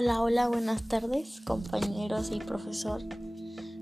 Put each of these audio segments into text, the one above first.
Hola, hola, buenas tardes, compañeros y profesor.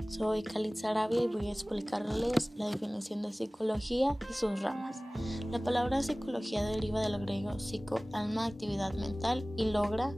Soy Khalid Sarabia y voy a explicarles la definición de psicología y sus ramas. La palabra psicología deriva del griego psico, alma, actividad mental y logra,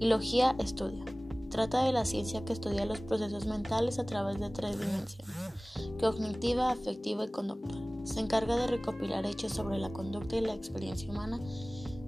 y logía, estudio. Trata de la ciencia que estudia los procesos mentales a través de tres dimensiones, cognitiva, afectiva y conductual. Se encarga de recopilar hechos sobre la conducta y la experiencia humana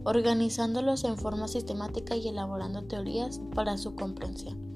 organizándolos en forma sistemática y elaborando teorías para su comprensión.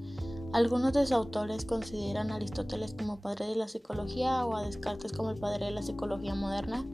Algunos de sus autores consideran a Aristóteles como padre de la psicología o a Descartes como el padre de la psicología moderna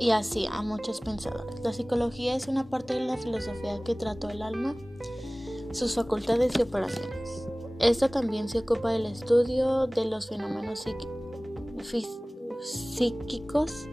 y así a muchos pensadores. La psicología es una parte de la filosofía que trató el alma, sus facultades y operaciones. Esta también se ocupa del estudio de los fenómenos psíquicos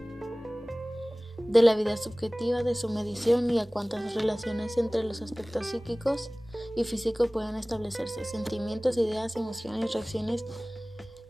de la vida subjetiva, de su medición y a cuántas relaciones entre los aspectos psíquicos y físicos pueden establecerse, sentimientos, ideas, emociones, reacciones,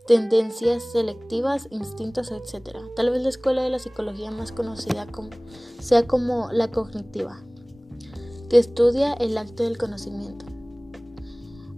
tendencias selectivas, instintos, etc. Tal vez la escuela de la psicología más conocida sea como la cognitiva, que estudia el acto del conocimiento,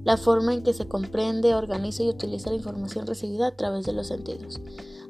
la forma en que se comprende, organiza y utiliza la información recibida a través de los sentidos.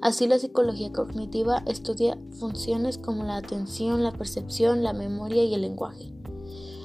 Así la psicología cognitiva estudia funciones como la atención, la percepción, la memoria y el lenguaje.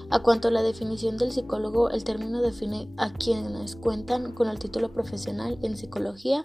A cuanto a la definición del psicólogo, el término define a quienes cuentan con el título profesional en psicología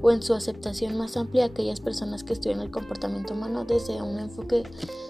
o en su aceptación más amplia aquellas personas que estudian el comportamiento humano desde un enfoque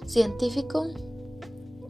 científico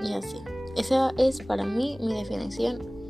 y así. Esa es para mí mi definición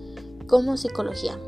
como psicología.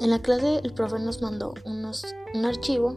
En la clase el profe nos mandó unos, un archivo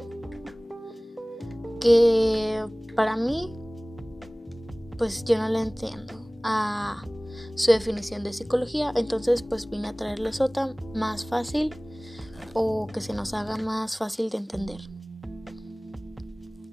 que para mí, pues yo no le entiendo a su definición de psicología, entonces pues vine a traerles otra más fácil o que se nos haga más fácil de entender.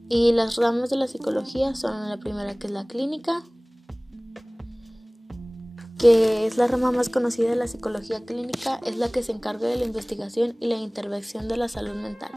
Y las ramas de la psicología son la primera que es la clínica, que es la rama más conocida de la psicología clínica, es la que se encarga de la investigación y la intervención de la salud mental.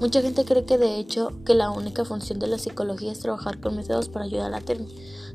Mucha gente cree que de hecho que la única función de la psicología es trabajar con métodos para ayudar a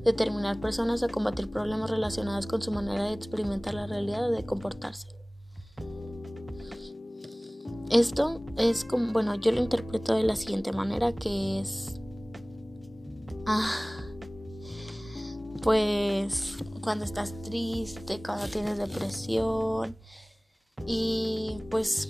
determinar personas a combatir problemas relacionados con su manera de experimentar la realidad o de comportarse. Esto es como, bueno, yo lo interpreto de la siguiente manera que es... Ah, pues cuando estás triste, cuando tienes depresión y pues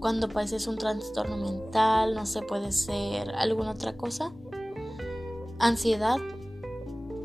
cuando padeces un trastorno mental, no sé, puede ser alguna otra cosa. Ansiedad,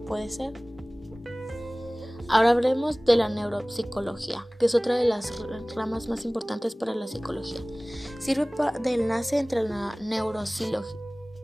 puede ser. Ahora hablemos de la neuropsicología, que es otra de las ramas más importantes para la psicología. Sirve de enlace entre la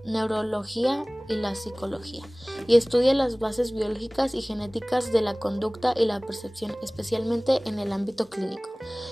neurología y la psicología, y estudia las bases biológicas y genéticas de la conducta y la percepción, especialmente en el ámbito clínico.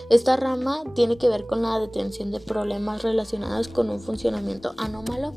Esta rama tiene que ver con la detención de problemas relacionados con un funcionamiento anómalo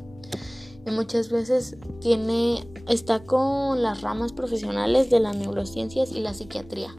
y muchas veces tiene está con las ramas profesionales de las neurociencias y la psiquiatría.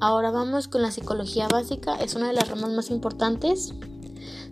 Ahora vamos con la psicología básica, es una de las ramas más importantes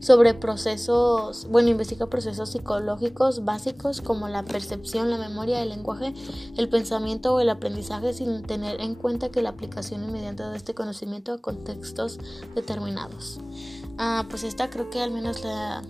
sobre procesos, bueno, investiga procesos psicológicos básicos como la percepción, la memoria, el lenguaje, el pensamiento o el aprendizaje sin tener en cuenta que la aplicación inmediata de este conocimiento a contextos determinados. Ah, pues esta creo que al menos la,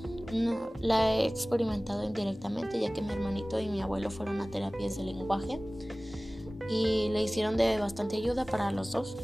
la he experimentado indirectamente ya que mi hermanito y mi abuelo fueron a terapias de lenguaje y le hicieron de bastante ayuda para los dos.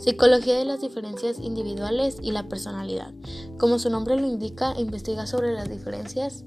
Psicología de las diferencias individuales y la personalidad. Como su nombre lo indica, investiga sobre las diferencias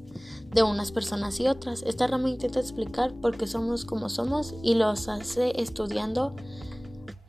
de unas personas y otras. Esta rama intenta explicar por qué somos como somos y los hace estudiando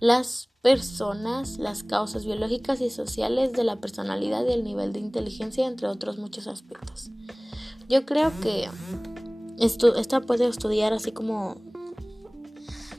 las personas, las causas biológicas y sociales de la personalidad y el nivel de inteligencia, entre otros muchos aspectos. Yo creo que esto, esta puede estudiar así como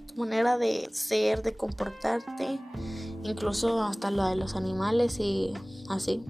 tu manera de ser, de comportarte incluso hasta lo de los animales y así.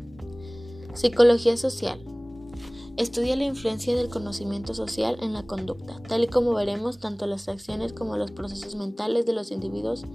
Psicología social. Estudia la influencia del conocimiento social en la conducta. Tal y como veremos, tanto las acciones como los procesos mentales de los individuos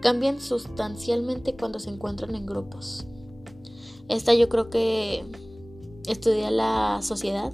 cambian sustancialmente cuando se encuentran en grupos. Esta yo creo que estudia la sociedad.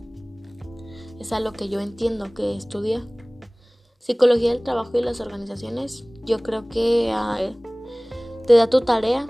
Es a lo que yo entiendo que estudia. Psicología del trabajo y las organizaciones yo creo que ah, te da tu tarea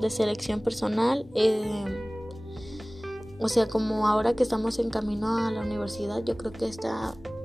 de selección personal. Eh, o sea, como ahora que estamos en camino a la universidad, yo creo que este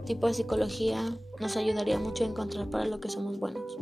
tipo de psicología nos ayudaría mucho a encontrar para lo que somos buenos.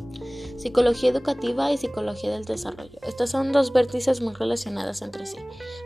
Psicología educativa y psicología del desarrollo. Estas son dos vértices muy relacionadas entre sí.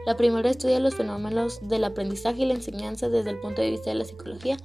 La primera estudia los fenómenos del aprendizaje y la enseñanza desde el punto de vista de la psicología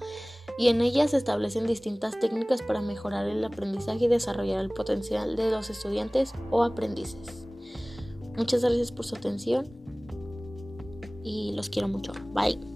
y en ella se establecen distintas técnicas para mejorar el aprendizaje y desarrollar el potencial de los estudiantes o aprendices. Muchas gracias por su atención y los quiero mucho. Bye.